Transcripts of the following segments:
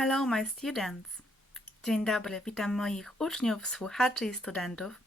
Hello, my students. Dzień dobry, witam moich uczniów, słuchaczy i studentów.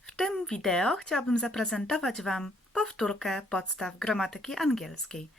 W tym wideo chciałabym zaprezentować Wam powtórkę podstaw gramatyki angielskiej,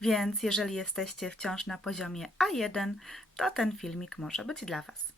więc jeżeli jesteście wciąż na poziomie A1, to ten filmik może być dla Was.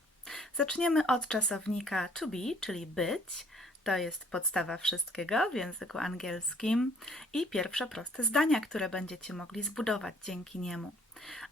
Zaczniemy od czasownika to be, czyli być. To jest podstawa wszystkiego w języku angielskim i pierwsze proste zdania, które będziecie mogli zbudować dzięki niemu.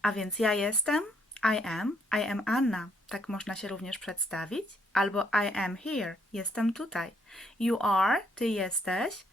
A więc ja jestem, I am, I am Anna, tak można się również przedstawić, albo I am here, jestem tutaj. You are, ty jesteś,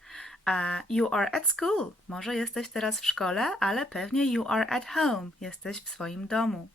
uh, you are at school, może jesteś teraz w szkole, ale pewnie you are at home, jesteś w swoim domu.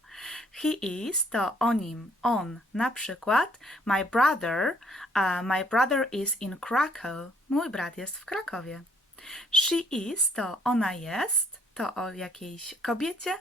He is to o nim, on, na przykład my brother, uh, my brother is in Krakow, mój brat jest w Krakowie. She is to ona jest, to o jakiejś kobiecie,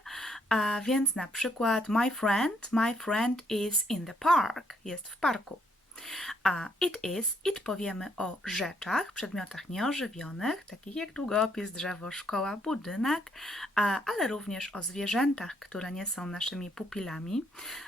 a więc na przykład my friend, my friend is in the park, jest w parku. A it is, it powiemy o rzeczach, przedmiotach nieożywionych, takich jak długopis, drzewo, szkoła, budynek, ale również o zwierzętach, które nie są naszymi pupilami,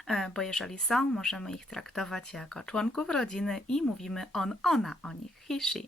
e, bo jeżeli są, możemy ich traktować jako członków rodziny i mówimy on, ona o nich, he, she.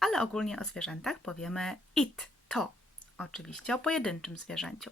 Ale ogólnie o zwierzętach powiemy it, to. Oczywiście o pojedynczym zwierzęciu.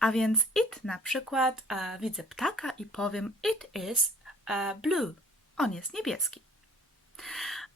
A więc it na przykład e, widzę ptaka i powiem it is e, blue. On jest niebieski.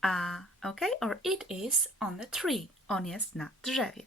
A, ok, or it is on the tree. On jest na drzewie.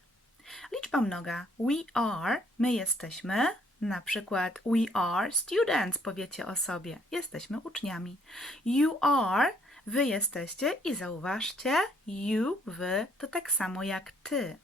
Liczba mnoga. We are, my jesteśmy. Na przykład we are students, powiecie o sobie. Jesteśmy uczniami. You are, wy jesteście i zauważcie, you, wy to tak samo jak ty.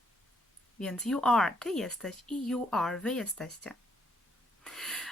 Więc you are, ty jesteś i you are, wy jesteście.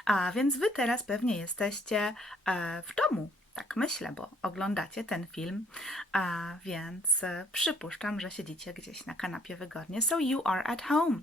A więc wy teraz pewnie jesteście e, w domu. Tak myślę, bo oglądacie ten film, a więc e, przypuszczam, że siedzicie gdzieś na kanapie wygodnie. So you are at home.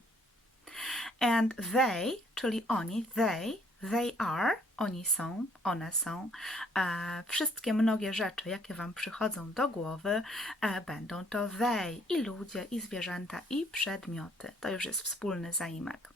And they, czyli oni, they, they are, oni są, one są. E, wszystkie mnogie rzeczy, jakie Wam przychodzą do głowy, e, będą to they, i ludzie, i zwierzęta, i przedmioty. To już jest wspólny zaimek.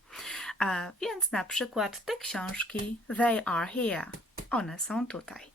E, więc na przykład te książki, they are here. One są tutaj.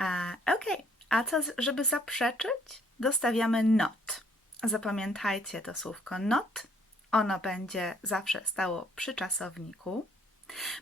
E, ok, a co, żeby zaprzeczyć? Dostawiamy not. Zapamiętajcie to słówko not. Ono będzie zawsze stało przy czasowniku.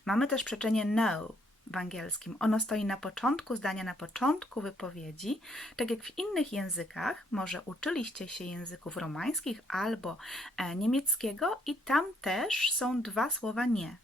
Mamy też przeczenie no w angielskim. Ono stoi na początku zdania, na początku wypowiedzi. Tak jak w innych językach, może uczyliście się języków romańskich albo e, niemieckiego i tam też są dwa słowa nie.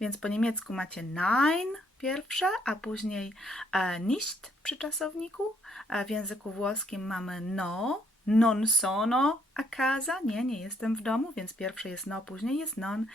Więc po niemiecku macie nein pierwsze, a później e, nicht przy czasowniku. E, w języku włoskim mamy no, non sono a casa. Nie, nie jestem w domu, więc pierwsze jest no, później jest non.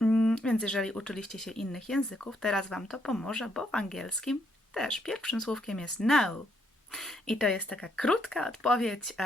Mm, Więc jeżeli uczyliście się innych języków, teraz Wam to pomoże, bo w angielskim też pierwszym słówkiem jest no. I to jest taka krótka odpowiedź, e,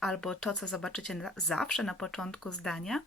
albo to, co zobaczycie zawsze na początku zdania,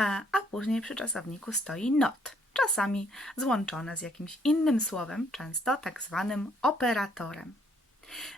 e, a później przy czasowniku stoi not, czasami złączone z jakimś innym słowem, często tak zwanym operatorem.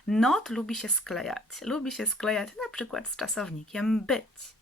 Not lubi się sklejać. Lubi się sklejać na przykład z czasownikiem być.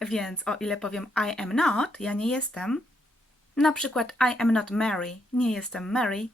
Więc o ile powiem I am not, ja nie jestem, na przykład I am not Mary, nie jestem Mary,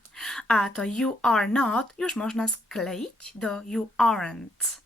a to you are not już można skleić do you aren't.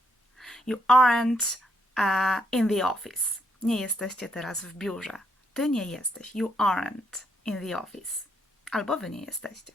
You aren't uh, in the office. Nie jesteście teraz w biurze. Ty nie jesteś. You aren't in the office. Albo wy nie jesteście.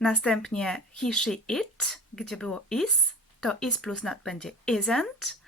Następnie he, she, it, gdzie było is, to is plus not będzie isn't.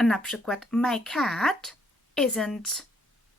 Na przykład my cat isn't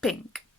pink.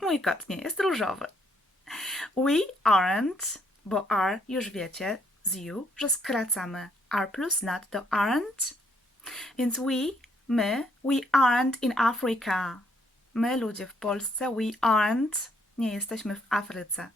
Mój kot nie jest różowy. We aren't, bo are już wiecie z you, że skracamy are plus not do aren't. Więc we, my, we aren't in Africa. My, ludzie w Polsce, we aren't, nie jesteśmy w Afryce.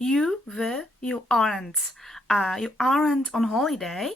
You, wy, you aren't. Uh, you aren't on holiday.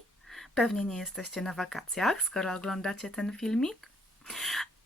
Pewnie nie jesteście na wakacjach, skoro oglądacie ten filmik.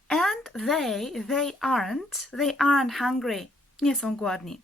And they, they aren't, they aren't hungry. Nie są głodni.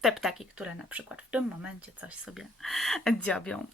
Te ptaki, które na przykład w tym momencie coś sobie dziobią.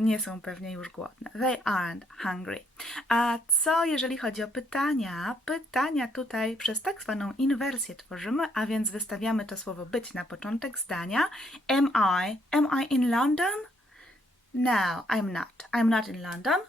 Nie są pewnie już głodne. They aren't hungry. A co jeżeli chodzi o pytania? Pytania tutaj przez tak zwaną inwersję tworzymy, a więc wystawiamy to słowo być na początek zdania. Am I? Am I in London? No, I'm not. I'm not in London.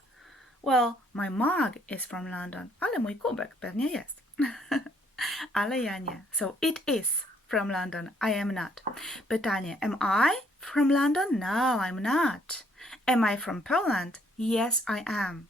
Well, my mug is from London. Ale mój kubek pewnie jest. Ale ja nie. So it is from London. I am not. Pytanie: Am I from London? No, I'm not. Am I from Poland? Yes, I am.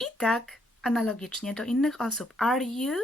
I tak analogicznie do innych osób. Are you?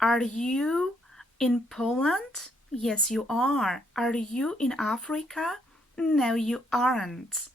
Are you in Poland? Yes, you are. Are you in Africa? No, you aren't.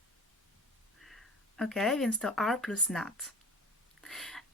Ok, więc to are plus not.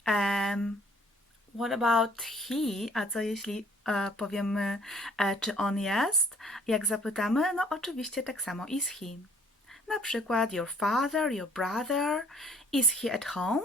Um, what about he? A co jeśli e, powiemy, e, czy on jest? Jak zapytamy, no oczywiście tak samo is he. Na przykład your father, your brother. Is he at home?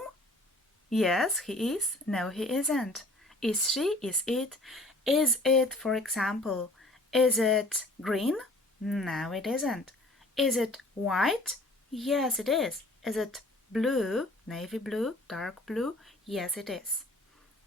Yes, he is. No, he isn't. Is she? Is it? Is it, for example, is it green? No, it isn't. Is it white? Yes, it is. Is it blue, navy blue, dark blue? Yes, it is.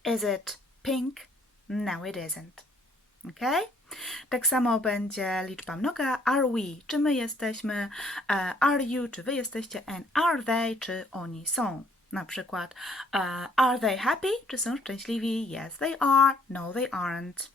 Is it pink? No, it isn't. Ok? Tak samo będzie liczba mnoga. Are we? Czy my jesteśmy? E, are you? Czy wy jesteście? And are they? Czy oni są? Na przykład, e, are they happy? Czy są szczęśliwi? Yes, they are. No, they aren't.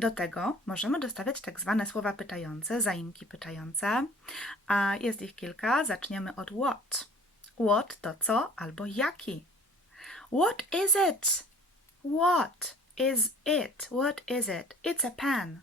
Do tego możemy dostawiać tak zwane słowa pytające, zaimki pytające. A jest ich kilka. Zaczniemy od what. What to co albo jaki. What is it? What is it? What is it? It's a pen.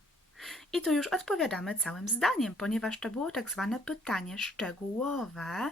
I tu już odpowiadamy całym zdaniem, ponieważ to było tak zwane pytanie szczegółowe,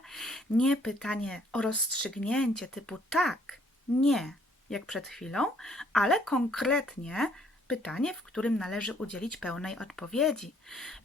nie pytanie o rozstrzygnięcie typu tak, nie, jak przed chwilą, ale konkretnie pytanie, w którym należy udzielić pełnej odpowiedzi.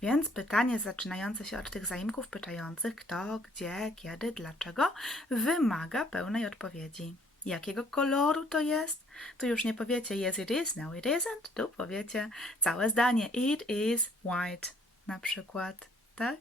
Więc pytanie zaczynające się od tych zaimków pytających kto, gdzie, kiedy, dlaczego wymaga pełnej odpowiedzi. Jakiego koloru to jest? Tu już nie powiecie yes it is, no it isn't. Tu powiecie całe zdanie it is white na przykład, tak?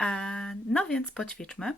E, no więc poćwiczmy.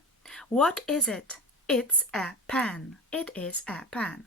What is it? It's a pen. It is a pen.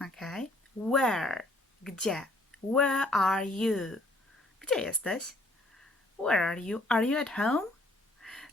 Okay. Where? Gdzie? Where are you? Gdzie jesteś? Where are you? Are you at home?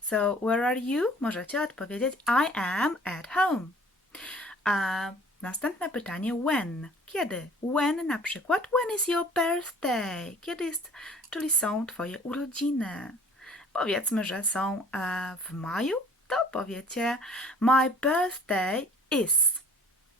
So, where are you? Możecie odpowiedzieć I am at home. A następne pytanie when? Kiedy? When na przykład when is your birthday? Kiedy jest, czyli są twoje urodziny? Powiedzmy, że są e, w maju, to powiecie my birthday is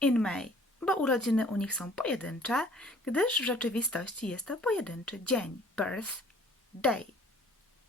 in May, bo urodziny u nich są pojedyncze, gdyż w rzeczywistości jest to pojedynczy dzień, birthday,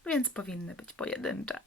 więc powinny być pojedyncze.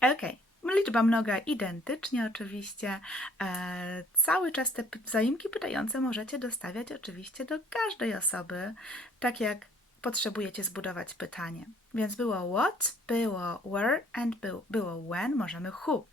Okej. Liczba mnoga identycznie oczywiście. E, cały czas te zaimki pytające możecie dostawiać oczywiście do każdej osoby, tak jak potrzebujecie zbudować pytanie. Więc było what, było where and był, było when, możemy who.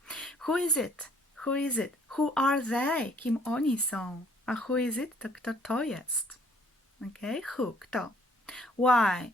Who is it? Who is it? Who are they? Kim oni są? A who is it? To kto to jest? Okay? Who? Kto? Why?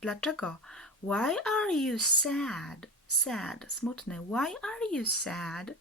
Dlaczego? Why are you sad? Sad, smutny. Why are you sad?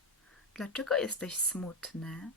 Dlaczego jesteś smutny?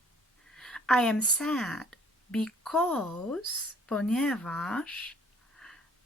I am sad because, ponieważ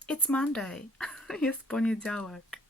it's Monday. Jest poniedziałek.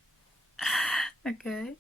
Okay.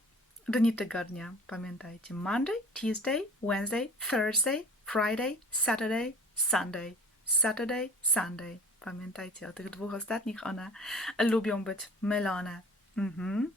Dni tygodnia, pamiętajcie. Monday, Tuesday, Wednesday, Thursday, Friday, Saturday, Sunday. Saturday, Sunday. Pamiętajcie o tych dwóch ostatnich, one lubią być mylone. Mhm.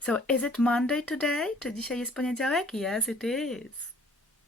So, is it Monday today? Czy dzisiaj jest poniedziałek? Yes, it is.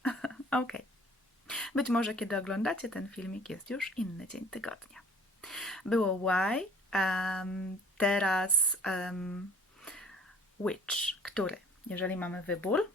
ok. Być może, kiedy oglądacie ten filmik, jest już inny dzień tygodnia. Było why, um, teraz um, which, który. Jeżeli mamy wybór,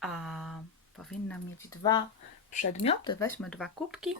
a powinna mieć dwa przedmioty, weźmy dwa kubki.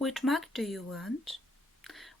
Which mug do you want?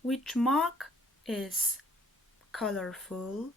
Which mug is colorful?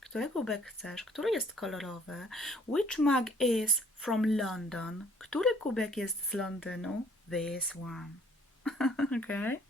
Który kubek chcesz? Który jest kolorowy? Which mug is from London? Który kubek jest z Londynu? This one. okay?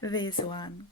This one.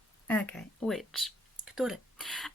Okay. Which? Który.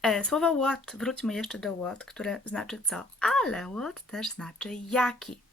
E, słowo what, wróćmy jeszcze do what, które znaczy co, ale what też znaczy jaki.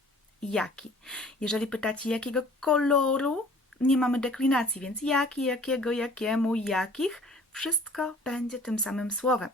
Jaki. Jeżeli pytacie jakiego koloru, nie mamy deklinacji, więc jaki, jakiego, jakiemu, jakich, wszystko będzie tym samym słowem.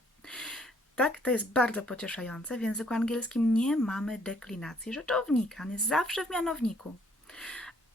Tak, to jest bardzo pocieszające. W języku angielskim nie mamy deklinacji rzeczownika, on jest zawsze w mianowniku.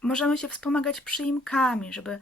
Możemy się wspomagać przyimkami, żeby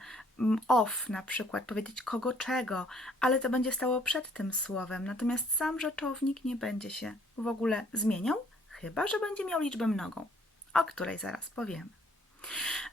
of na przykład powiedzieć kogo czego, ale to będzie stało przed tym słowem. Natomiast sam rzeczownik nie będzie się w ogóle zmieniał, chyba że będzie miał liczbę mnogą, o której zaraz powiemy.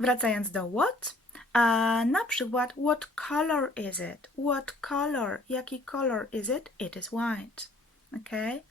Wracając do what, a na przykład what color is it? What color? Jaki kolor is it? It is white. Okay?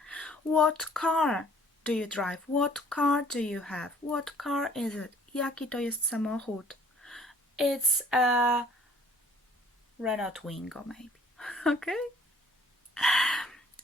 What car do you drive? What car do you have? What car is it? Jaki to jest samochód? It's a Renault Twingo maybe. Okay?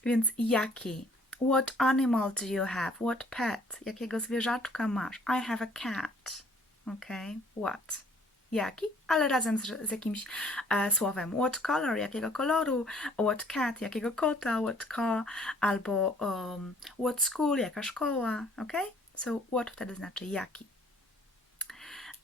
Więc jaki? What animal do you have? What pet? Jakiego zwierzaczka masz? I have a cat. Okay? What? Jaki? Ale razem z, z jakimś e, słowem. What color? Jakiego koloru? What cat? Jakiego kota? What car? Albo um, what school? Jaka szkoła? Okay? So what wtedy znaczy jaki.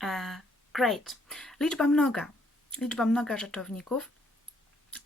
E, great. Liczba mnoga. Liczba mnoga rzeczowników.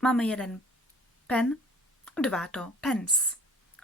Mamy jeden pen, dwa to pens.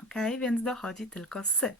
Ok, więc dochodzi tylko sy.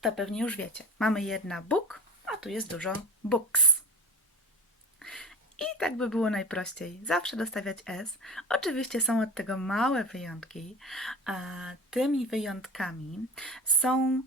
To pewnie już wiecie. Mamy jedna book, a tu jest dużo books. I tak by było najprościej. Zawsze dostawiać S. Oczywiście są od tego małe wyjątki. A tymi wyjątkami są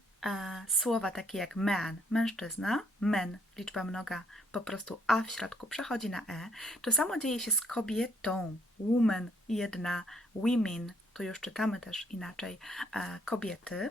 słowa takie jak man, mężczyzna, men, liczba mnoga, po prostu A w środku przechodzi na E. To samo dzieje się z kobietą, woman, jedna, women, tu już czytamy też inaczej, e, kobiety.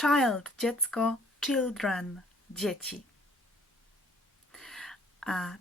Child, dziecko, children, dzieci.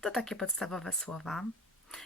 To takie podstawowe słowa.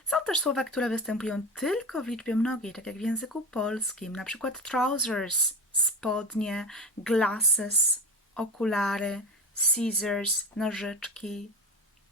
Są też słowa, które występują tylko w liczbie mnogiej, tak jak w języku polskim, na przykład trousers, spodnie, glasses, okulary, scissors, nożyczki.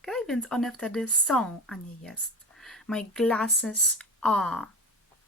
Okay? Więc one wtedy są, a nie jest. My glasses are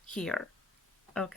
here. Ok?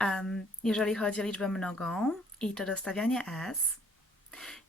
Um, jeżeli chodzi o liczbę mnogą i to dostawianie s,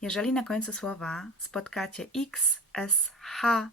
jeżeli na końcu słowa spotkacie x, s, h,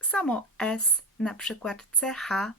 samo s, na przykład ch,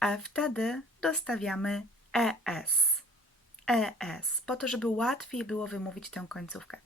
a wtedy dostawiamy es. ES, po to, żeby łatwiej było wymówić tę końcówkę.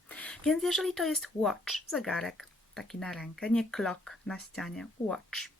Więc jeżeli to jest watch, zegarek, taki na rękę, nie clock na ścianie, watch,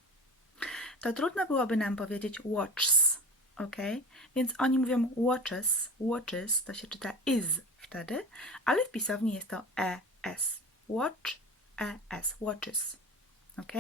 to trudno byłoby nam powiedzieć watches, ok? Więc oni mówią watches, watches, to się czyta is wtedy, ale w pisowni jest to ES. Watch, ES, watches. ok?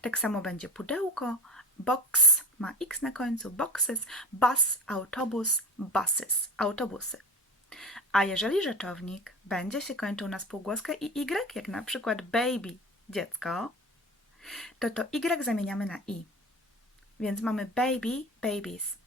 Tak samo będzie pudełko, box ma x na końcu, boxes, bus, autobus, buses, autobusy. A jeżeli rzeczownik będzie się kończył na spółgłoskę i y, jak na przykład baby, dziecko, to to y zamieniamy na i. Więc mamy baby, babies,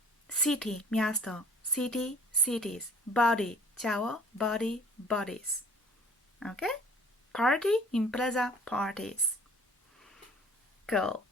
city, miasto, city, cities, body, ciało, body, bodies. Ok? Party, impreza, parties. Cool.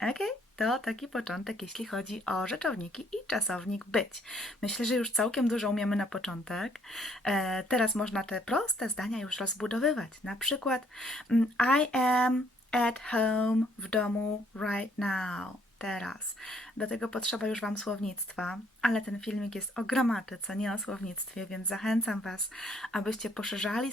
Ok? To taki początek, jeśli chodzi o rzeczowniki i czasownik być. Myślę, że już całkiem dużo umiemy na początek. E, teraz można te proste zdania już rozbudowywać. Na przykład mm, I am at home w domu right now teraz. Do tego potrzeba już Wam słownictwa, ale ten filmik jest o gramatyce, nie o słownictwie, więc zachęcam Was, abyście poszerzali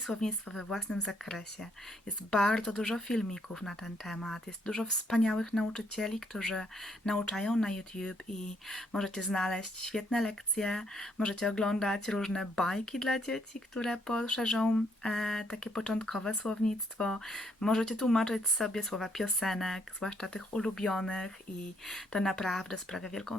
słownictwo we własnym zakresie. Jest bardzo dużo filmików na ten temat, jest dużo wspaniałych nauczycieli, którzy nauczają na YouTube i możecie znaleźć świetne lekcje, możecie oglądać różne bajki dla dzieci, które poszerzą e, takie początkowe słownictwo. Możecie tłumaczyć sobie słowa piosenek, zwłaszcza tych ulubionych i to naprawdę sprawia wielką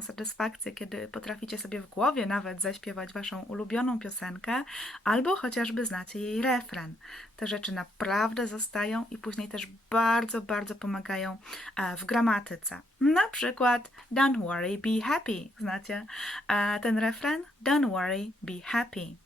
satysfakcję, kiedy potraficie sobie w głowie nawet zaśpiewać waszą ulubioną piosenkę, albo chociażby znacie jej refren. Te rzeczy naprawdę zostają i później też bardzo, bardzo pomagają e, w gramatyce. Na przykład Don't worry, be happy. Znacie e, ten refren? Don't worry, be happy.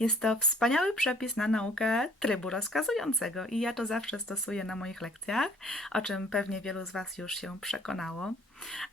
Jest to wspaniały przepis na naukę trybu rozkazującego i ja to zawsze stosuję na moich lekcjach, o czym pewnie wielu z Was już się przekonało.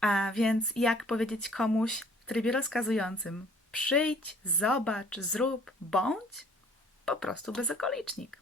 A więc jak powiedzieć komuś w trybie rozkazującym przyjdź, zobacz, zrób, bądź? Po prostu bezokolicznik.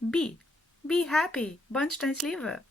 Be. Be happy. Bądź szczęśliwy.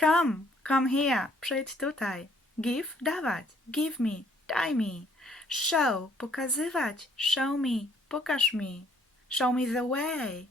Come. Come here. Przyjdź tutaj. Give. Dawać. Give me. Daj mi. Show. Pokazywać. Show me. Pokaż mi. Show me the way.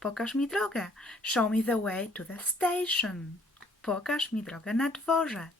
Pokaż mi drogę. Show me the way to the station. Pokaż mi drogę na dworzec.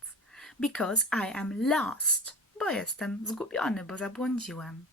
Because I am lost. Bo jestem zgubiony, bo zabłądziłem.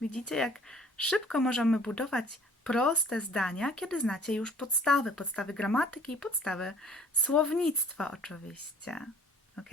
Widzicie, jak szybko możemy budować proste zdania, kiedy znacie już podstawy, podstawy gramatyki i podstawy słownictwa oczywiście. Ok?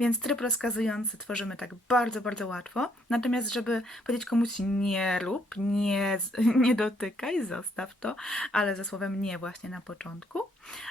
Więc tryb rozkazujący tworzymy tak bardzo, bardzo łatwo. Natomiast, żeby powiedzieć komuś nie rób, nie, nie dotykaj, zostaw to, ale ze słowem nie właśnie na początku,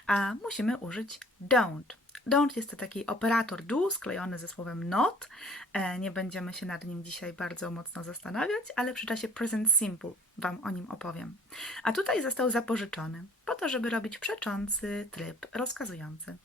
a musimy użyć don't. Don't jest to taki operator do sklejony ze słowem not. E, nie będziemy się nad nim dzisiaj bardzo mocno zastanawiać, ale przy czasie present simple Wam o nim opowiem. A tutaj został zapożyczony po to, żeby robić przeczący tryb rozkazujący.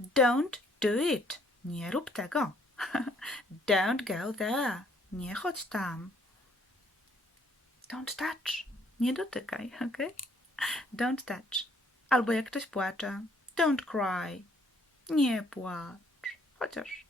Don't do it. Nie rób tego. Don't go there. Nie chodź tam. Don't touch. Nie dotykaj, ok? Don't touch. Albo jak ktoś płacze. Don't cry. Nie płacz. Chociaż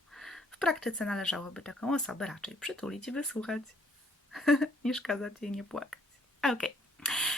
w praktyce należałoby taką osobę raczej przytulić i wysłuchać, niż kazać jej nie płakać. Okej.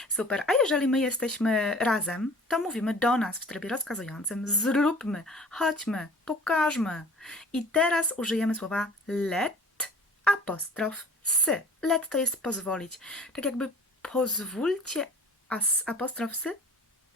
Super. A jeżeli my jesteśmy razem, to mówimy do nas w trybie rozkazującym zróbmy, chodźmy, pokażmy. I teraz użyjemy słowa let apostrof sy. Let to jest pozwolić. Tak jakby pozwólcie, a s apostrof sy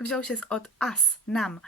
wziął się od as, nam.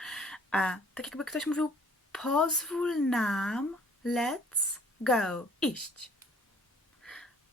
A tak jakby ktoś mówił pozwól nam, let's go, iść.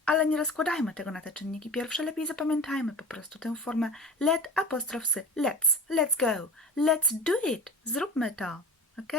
Ale nie rozkładajmy tego na te czynniki pierwsze, lepiej zapamiętajmy po prostu tę formę let apostrof let's, let's go, let's do it, zróbmy to, ok?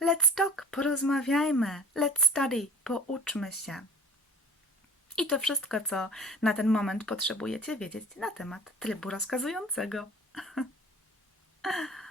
Let's talk, porozmawiajmy, let's study, pouczmy się. I to wszystko, co na ten moment potrzebujecie wiedzieć na temat trybu rozkazującego.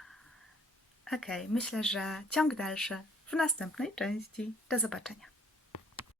Ok, myślę, że ciąg dalszy w następnej części. Do zobaczenia.